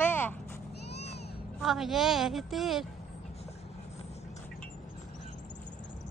Oh yeah, it is.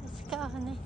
Let's go, honey.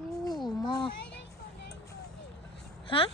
Ooh, more. Huh?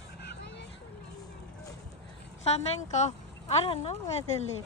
Flamenco. I don't know where they live.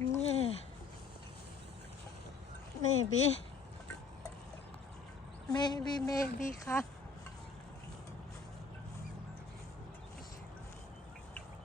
Yeah. Maybe. Maybe, maybe ka.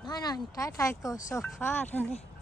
Man, that I go so far. Eh.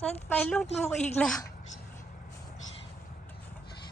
ฉันไปรุ่นหมูอีกแล้ว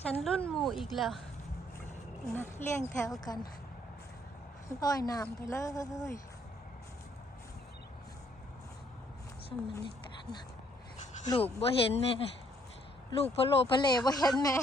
ฉันรุ่นหมูอีกแล้วนะเลี้ยงแถวกันลอยน้ำไปเลยสมบรรยากาศนะลูกบ่เห็นแม่ ลูกพะโลพะเลบ่เห็นแม่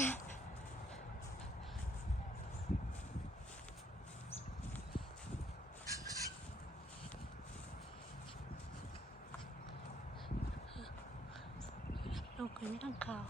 ลูกก็ไม่ต้องข่าว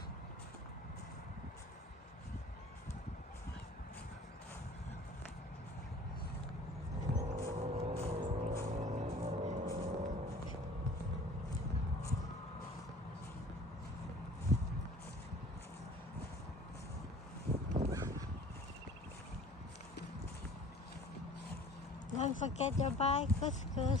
Don't forget your bike, couscous.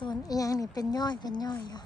ตัวเอียงนี่เป็นย่อยเป็นย่อยอะ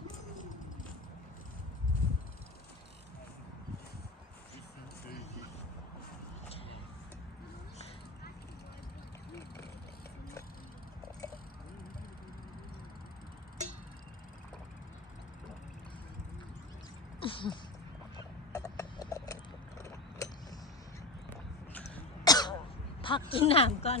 พักกินน้ำก่อน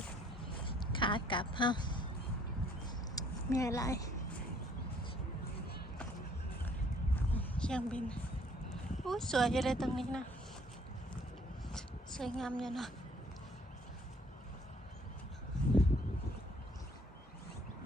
ขากลับเฮามีอะไรเครื่องบินอู้สวยอยู่เลยตรงนี้นะ สวยงามอยู่เนาะ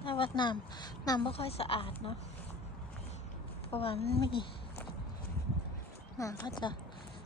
แต่ว่าน้ำน้ำไม่ค่อยสะอาดเนาะเพราะว่ามันมี น้ำเขาจะ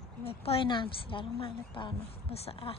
เอาไปปล่อยน้ำเสียลงมาหรือเปล่าเนาะไม่สะอาด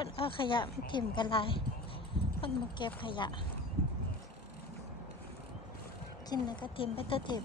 คนเอาขยะมาถิ่มกันหลยคนมาเก็บขยะ กินแล้วก็ถิ่มไปแตะถิ่ม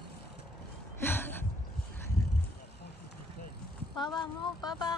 ป้าบ้ามูป้าบ้า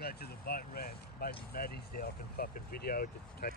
go to the boat ramp. Maybe Maddie's there. I can fucking video to take.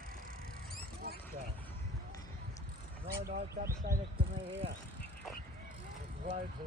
Stay next to me here.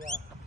Here.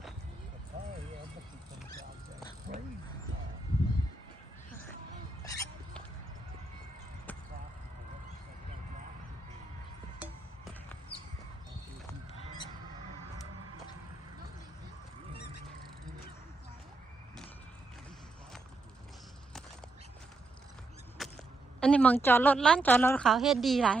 อันนี้มองจอดรถร้านจอดรถเขาเฮ็ดดีหลาย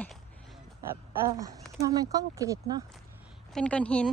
แบบเออมันมันก้องกรีดเนาะเป็นก้อนหิน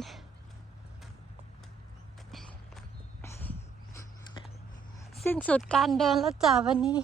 สิ้นสุดการเดินแล้วจ้าวันนี้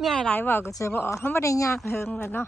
มีอะไรหลายบอกก็จะบอกเขาไม่ได้ยากเฮิงเลยเนาะ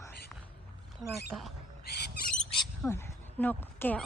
เพราะว่ากะนกแก้ว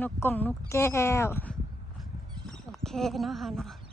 นกกล่องนกแก้ว โอเคเนาะค่ะเนาะ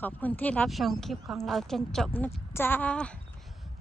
ขอบคุณที่รับชมคลิปของเราจนจบนะจ๊ะ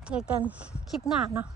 เจอกันคลิปหน้าเนาะ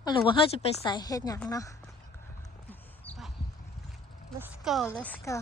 ไม่รู้ว่าเขาจะไปใส่เฮ็ดยังเนาะไป let's go let's go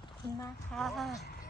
ขอบคุณมากค่ะ